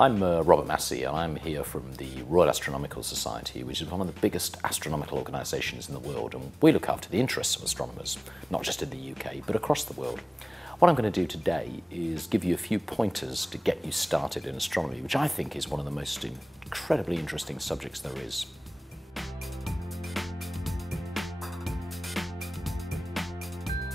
I'm uh, Robert Massey and I'm here from the Royal Astronomical Society, which is one of the biggest astronomical organisations in the world and we look after the interests of astronomers, not just in the UK but across the world. What I'm going to do today is give you a few pointers to get you started in astronomy, which I think is one of the most incredibly interesting subjects there is.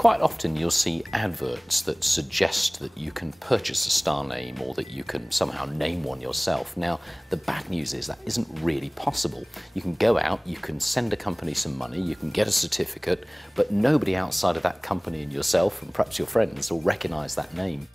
Quite often you'll see adverts that suggest that you can purchase a star name or that you can somehow name one yourself. Now, the bad news is that isn't really possible. You can go out, you can send a company some money, you can get a certificate, but nobody outside of that company and yourself and perhaps your friends will recognise that name.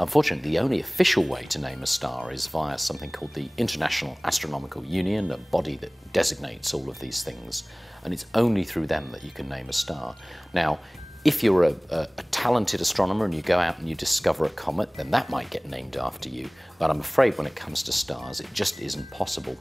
Unfortunately, the only official way to name a star is via something called the International Astronomical Union, a body that designates all of these things, and it's only through them that you can name a star. Now, if you're a, a, a, talented astronomer and you go out and you discover a comet, then that might get named after you. But I'm afraid when it comes to stars, it just isn't possible.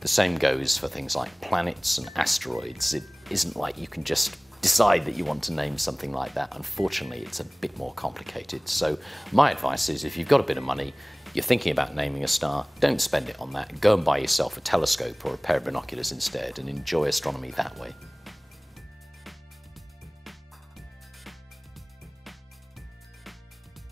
The same goes for things like planets and asteroids. It isn't like you can just decide that you want to name something like that. Unfortunately, it's a bit more complicated. So my advice is if you've got a bit of money, you're thinking about naming a star, don't spend it on that. Go and buy yourself a telescope or a pair of binoculars instead and enjoy astronomy that way.